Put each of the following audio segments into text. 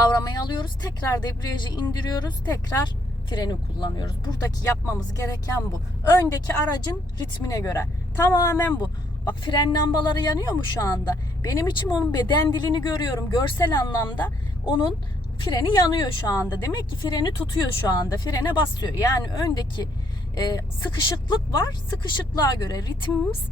Kavramayı alıyoruz. Tekrar debriyajı indiriyoruz. Tekrar freni kullanıyoruz. Buradaki yapmamız gereken bu. Öndeki aracın ritmine göre. Tamamen bu. Bak fren lambaları yanıyor mu şu anda? Benim için onun beden dilini görüyorum. Görsel anlamda onun freni yanıyor şu anda. Demek ki freni tutuyor şu anda. Frene basıyor. Yani öndeki e, sıkışıklık var. Sıkışıklığa göre ritmimiz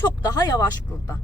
çok daha yavaş burada.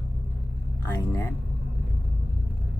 Aynen.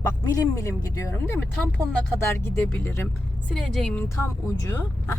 Bak milim milim gidiyorum değil mi? Tamponuna kadar gidebilirim. Sileceğimin tam ucu. Hah,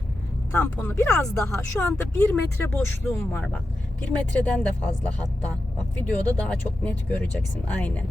tamponu biraz daha. Şu anda bir metre boşluğum var bak. Bir metreden de fazla hatta. Bak videoda daha çok net göreceksin. Aynen.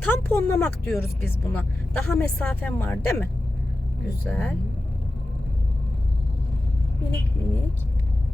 Tamponlamak diyoruz biz buna. Daha mesafem var değil mi? Güzel. Minik minik.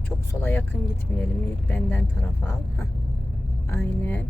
Çok sola yakın gitmeyelim. Minik benden tarafa al. Hah. Aynen.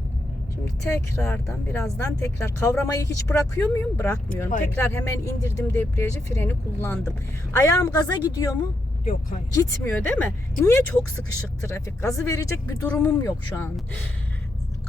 Şimdi tekrardan birazdan tekrar kavramayı hiç bırakıyor muyum? Bırakmıyorum. Hayır. Tekrar hemen indirdim debriyajı, freni kullandım. Ayağım gaza gidiyor mu? Yok hayır. Gitmiyor değil mi? Niye çok sıkışık trafik? Gazı verecek bir durumum yok şu an.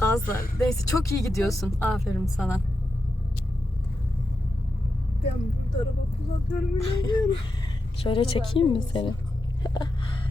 Gazla. Neyse çok iyi gidiyorsun. Aferin sana. Ben burada araba kullanıyorum. Şöyle çekeyim mi seni?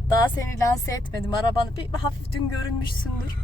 Daha seni lanse etmedim. Arabanı bir hafif dün görünmüşsündür.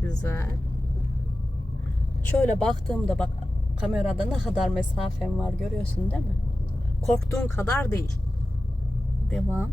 Güzel. Şöyle baktığımda bak kamerada ne kadar mesafem var görüyorsun değil mi? Korktuğun kadar değil. Devam.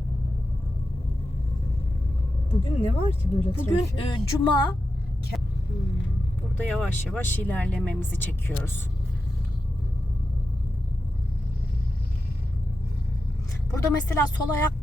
Bugün ne var ki böyle Bugün trafik? e, cuma Hmm. Burada yavaş yavaş ilerlememizi çekiyoruz. Burada mesela sol ayak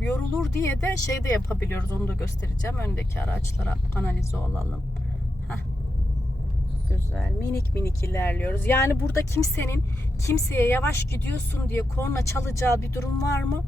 yorulur diye de şey de yapabiliyoruz. Onu da göstereceğim. Öndeki araçlara analize olalım. Heh. Güzel. Minik minik ilerliyoruz. Yani burada kimsenin kimseye yavaş gidiyorsun diye korna çalacağı bir durum var mı?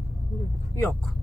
Yok.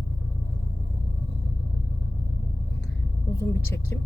Uzun bir çekim.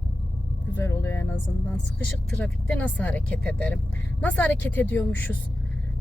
Güzel oluyor en azından. Sıkışık trafikte nasıl hareket ederim? Nasıl hareket ediyormuşuz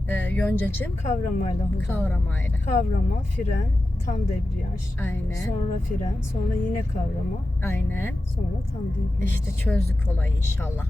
e, Yoncacığım? Kavramayla hocam. Kavramayla. Kavrama, fren, tam debriyaj. Aynen. Sonra fren, sonra yine kavrama, Aynen. sonra tam debriyaj. İşte çözdük olayı inşallah.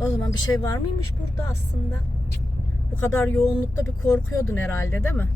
O zaman bir şey var mıymış burada aslında? Bu kadar yoğunlukta bir korkuyordun herhalde değil mi?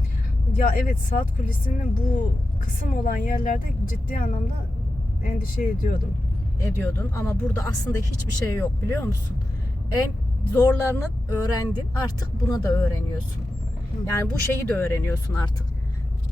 Ya evet saat kulesinin bu kısım olan yerlerde ciddi anlamda endişe ediyordum. ediyordun ama burada aslında hiçbir şey yok biliyor musun? En zorlarını öğrendin artık bunu da öğreniyorsun. Yani bu şeyi de öğreniyorsun artık.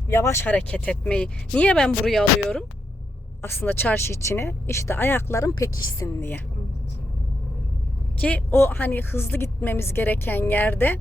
Yavaş hareket etmeyi. Niye ben buraya alıyorum? Aslında çarşı içine işte ayaklarım pekişsin diye. Ki o hani hızlı gitmemiz gereken yerde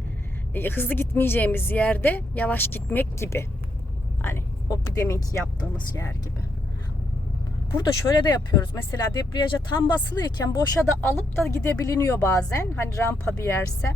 e, hızlı gitmeyeceğimiz yerde yavaş gitmek gibi. Hani o bir deminki yaptığımız yer gibi. Burada şöyle de yapıyoruz. Mesela debriyaja tam basılıyken boşa da alıp da gidebiliniyor bazen. Hani rampa bir yerse.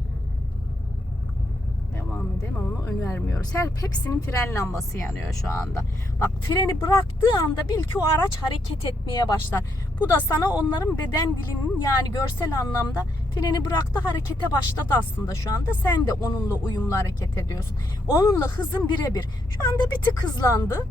Devam edelim ama onu önermiyoruz. Her hepsinin fren lambası yanıyor şu anda. Bak freni bıraktığı anda bil ki o araç hareket etmeye başlar. Bu da sana onların beden dilinin yani görsel anlamda freni bıraktı harekete başladı aslında şu anda. Sen de onunla uyumlu hareket ediyorsun. Onunla hızın birebir. Şu anda bir tık hızlandı.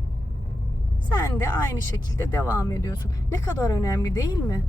Sen de aynı şekilde devam ediyorsun. Ne kadar önemli değil mi?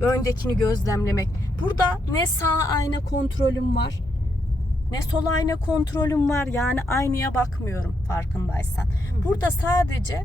Öndekini gözlemlemek. Burada ne sağ ayna kontrolüm var, ne sol ayna kontrolüm var. Yani aynaya bakmıyorum farkındaysan. Burada sadece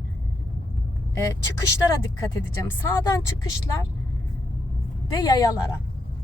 e, çıkışlara dikkat edeceğim. Sağdan çıkışlar ve yayalara.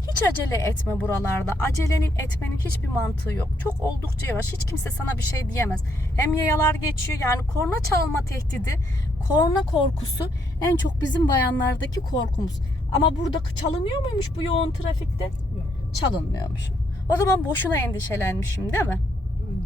Hiç acele etme buralarda. Acelenin etmenin hiçbir mantığı yok. Çok oldukça yavaş. Hiç kimse sana bir şey diyemez. Hem yayalar geçiyor yani korna çalma tehdidi, korna korkusu en çok bizim bayanlardaki korkumuz. Ama burada çalınıyor muymuş bu yoğun trafikte? Yok. Çalınmıyormuş. O zaman boşuna endişelenmişim değil mi? Hmm.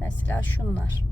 Mesela şunlar.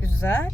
Güzel.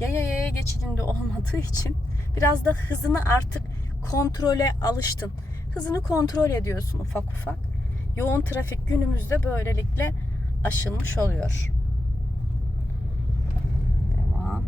Yaya yaya geçidinde olmadığı için biraz da hızını artık kontrole alıştın. Hızını kontrol ediyorsun ufak ufak. Yoğun trafik günümüzde böylelikle aşılmış oluyor. Devam.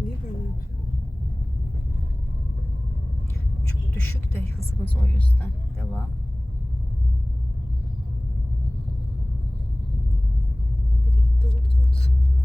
Niye böyle? Çok düşük de hızımız o yüzden. Devam.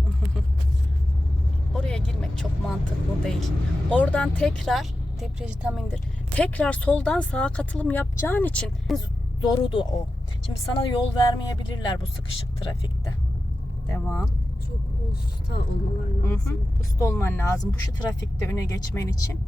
mantıklı değil. Oradan tekrar debriyajı tam indir. Tekrar soldan sağa katılım yapacağın için zorudu o. Şimdi sana yol vermeyebilirler bu sıkışık trafikte. Devam. Çok usta Hı lazım. hı. Usta olman lazım bu şu trafikte öne geçmen için.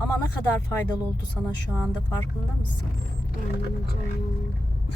Ama ne kadar faydalı oldu sana şu anda farkında mısın? Hocam.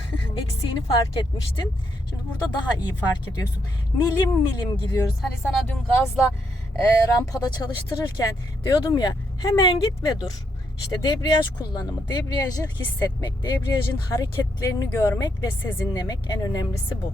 Eksiğini fark etmiştin. Şimdi burada daha iyi fark ediyorsun. Milim milim gidiyoruz. Hani sana dün gazla e, rampada çalıştırırken diyordum ya hemen git ve dur. İşte debriyaj kullanımı, debriyajı hissetmek, debriyajın hareketlerini görmek ve sezinlemek en önemlisi bu.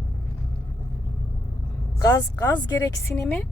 Gaz gaz gereksinimi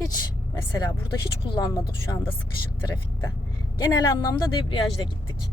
hiç mesela burada hiç kullanmadık şu anda sıkışık trafikte. Genel anlamda debriyajla gittik.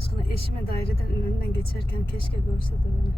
Aşkına eşime daireden önünden geçerken keşke görse de beni.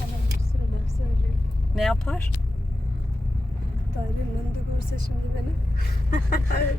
Hemen bir sürü laf söylüyor. Ne yapar? Dairenin önünde görse şimdi beni.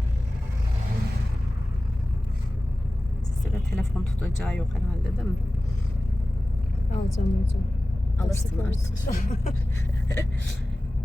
Sizde de telefon tutacağı yok herhalde değil mi? Alacağım hocam. Alırsın artık.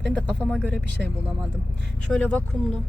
Ben de kafama göre bir şey bulamadım. Şöyle vakumlu.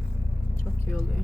Çok iyi oluyor.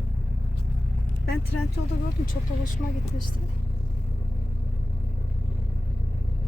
Ben Trendyol'da gördüm. Çok da hoşuma gitmişti.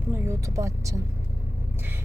Bunu YouTube'a atacağım.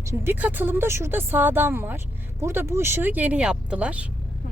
Şimdi bir katılımda şurada sağdan var. Burada bu ışığı yeni yaptılar.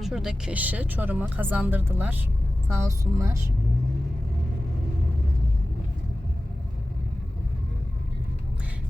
Şuradaki ışığı Çorum'a kazandırdılar. Sağ olsunlar.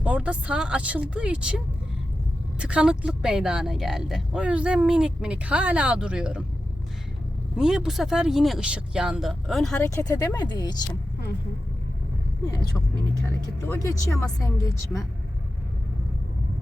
Orada sağ açıldığı için tıkanıklık meydana geldi. O yüzden minik minik hala duruyorum. Niye bu sefer yine ışık yandı? Ön hareket edemediği için. Hı hı. Yine çok minik hareketli. O geçiyor ama sen geçme.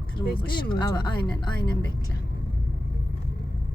Kırmızı Bekleyeyim ışık. mi hocam? Aynen aynen bekle.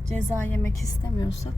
Ceza yemek istemiyorsak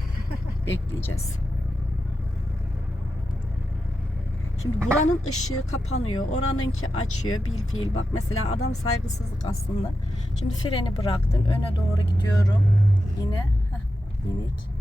bekleyeceğiz. Şimdi buranın ışığı kapanıyor. Oranınki açıyor. Bil fiil. Bak mesela adam saygısızlık aslında. Şimdi freni bıraktın. Öne doğru gidiyorum. Yine. Heh, minik.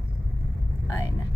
Aynen.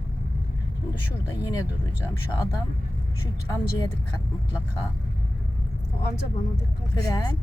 Şimdi şurada yine duracağım. Şu adam şu amcaya dikkat mutlaka. O amca bana dikkat et. Fren.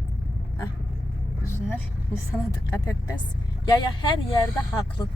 Güzel. Sana dikkat etmez. Yaya her yerde haklı.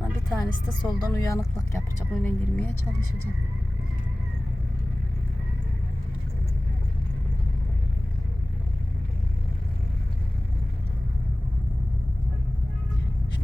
Ha, Bir tanesi de soldan uyanıklık yapacak. Öne girmeye çalışacak.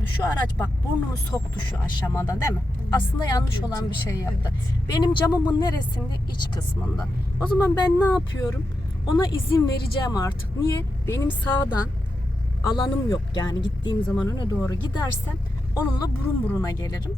Şimdi şu araç bak burnunu soktu şu aşamada değil mi? Aslında yanlış olan bir şey yaptı. Benim camımın neresinde? İç kısmında. O zaman ben ne yapıyorum? Ona izin vereceğim artık. Niye? Benim sağdan alanım yok. Yani gittiğim zaman öne doğru gidersem onunla burun buruna gelirim.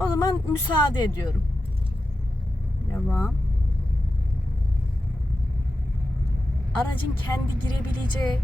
O zaman müsaade ediyorum. Devam. Aracın kendi girebileceği,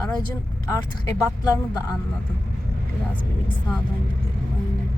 aracın artık ebatlarını da anladım. Biraz minik sağdan gidelim. Aynen.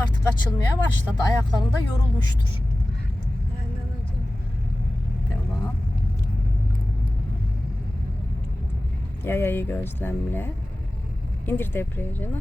Artık açılmaya başladı. Ayaklarında yorulmuştur. Aynen hocam. Devam. Yayayı gözlemle. İndir debriyajını.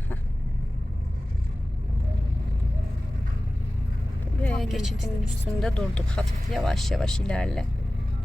Yaya geçidinin üstünde durduk. Hafif yavaş yavaş ilerle.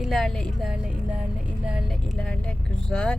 İlerle, ilerle, ilerle, ilerle, ilerle. Güzel.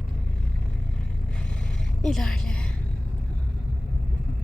İlerle.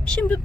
Şimdi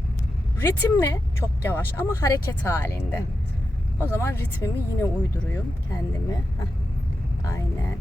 ritimle çok yavaş ama hareket halinde. Evet. O zaman ritmimi yine uyduruyorum kendimi. Heh, Aynen.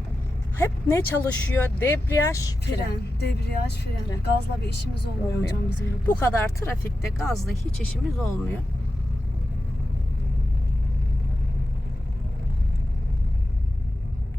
Hep ne çalışıyor? Debriyaj, fren. Fren, debriyaj, fren. Fren. Gazla bir işimiz olmuyor, Olmuyor. hocam bizim. Bu kadar trafikte gazla hiç işimiz olmuyor.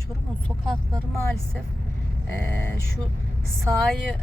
Çorum'un sokakları maalesef eee, şu sağı eee,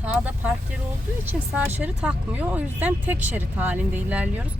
sağda park yeri olduğu için sağ şerit takmıyor. O yüzden tek şerit halinde ilerliyoruz.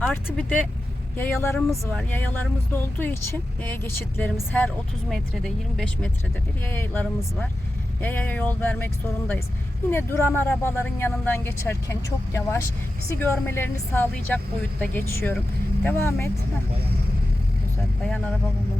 Artı bir de yayalarımız var. Yayalarımız da olduğu için yaya geçitlerimiz her 30 metrede 25 metrede bir yayalarımız var. Yayaya yol vermek zorundayız. Yine duran arabaların yanından geçerken çok yavaş bizi görmelerini sağlayacak boyutta geçiyorum. Devam et. Heh. Güzel. Bayan araba kullanıyor.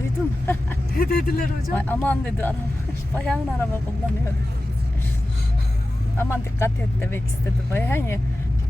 Duydun mu? Ne dediler hocam? Ay, aman dedi araba. Bayan araba kullanıyor. Aman dikkat et demek istedi bayağı ya.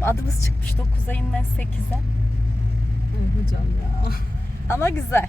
Adımız çıkmış 9'a inmen 8'e. Ay hocam ya. Ama güzel.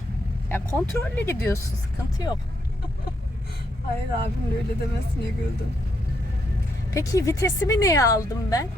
Ya kontrollü gidiyorsun. Sıkıntı yok. Hayır abim öyle demesine güldüm. Peki vitesimi neye aldım ben?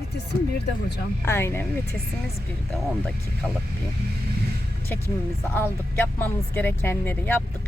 Vitesim bir de hocam. Aynen vitesimiz bir de 10 dakikalık bir çekimimizi aldık. Yapmamız gerekenleri yaptık.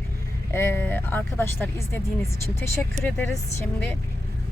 Ee, arkadaşlar izlediğiniz için teşekkür ederiz. Şimdi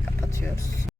kapatıyoruz.